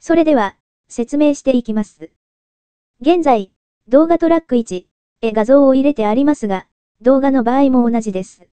それでは、説明していきます。現在、動画トラック1へ画像を入れてありますが、動画の場合も同じです。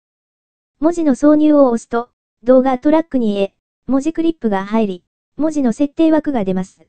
文字の挿入を押すと、動画トラック2へ文字クリップが入り、文字の設定枠が出ます。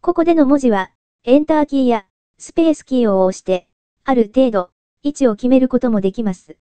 ここでの文字は、エンターキーやスペースキーを押して、ある程度、位置を決めることもできます。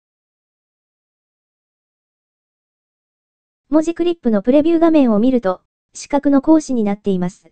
文字クリップのプレビュー画面を見ると、四角の格子になっています。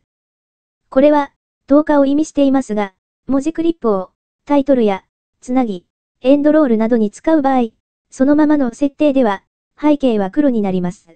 これは、10日を意味していますが、文字クリップを、タイトルや、つなぎ、エンドロールなどに使う場合、そのままの設定では、背景は黒になります。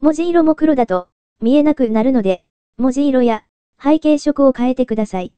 文字色も黒だと、見えなくなるので、文字色や、背景色を変えてください。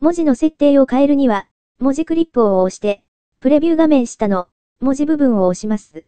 文字の設定を変えるには、文字クリップを押して、プレビュー画面下の文字部分を押します。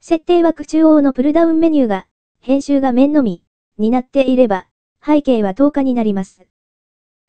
設定枠中央のプルダウンメニューが、編集画面のみ、になっていれば、背景は10日になります。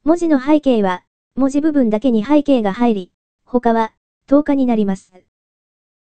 文字の背景は、文字部分だけに背景が入り、他は、10日になります。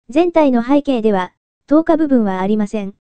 全体の背景では、10日部分はありません。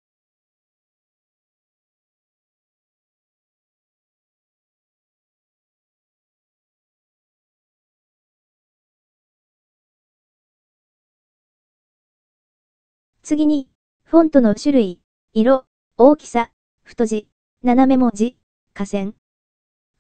次に、フォントの種類、色、大きさ、太字、斜め文字、下線。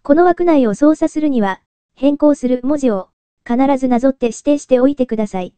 この枠内を操作するには、変更する文字を必ずなぞって指定しておいてください。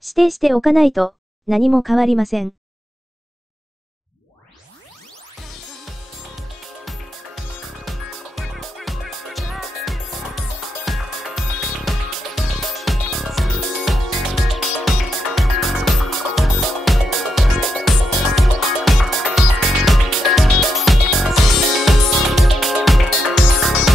指定しておかないと何も変わりません。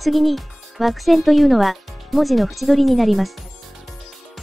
次に、枠線というのは、文字の縁取りになります。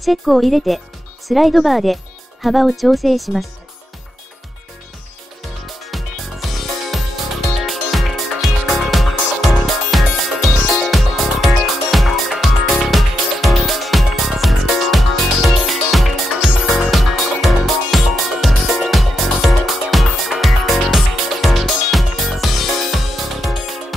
チェックを入れて、スライドバーで、幅を調整します。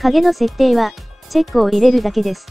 影の設定は、チェックを入れるだけです。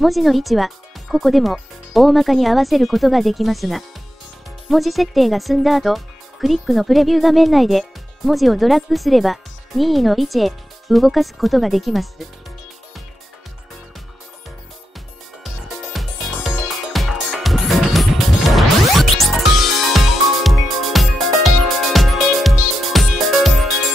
文字の位置は、ここでも、大まかに合わせることができますが、文字設定が済んだ後、クリックのプレビュー画面内で、文字をドラッグすれば、任意の位置へ、動かすことができます。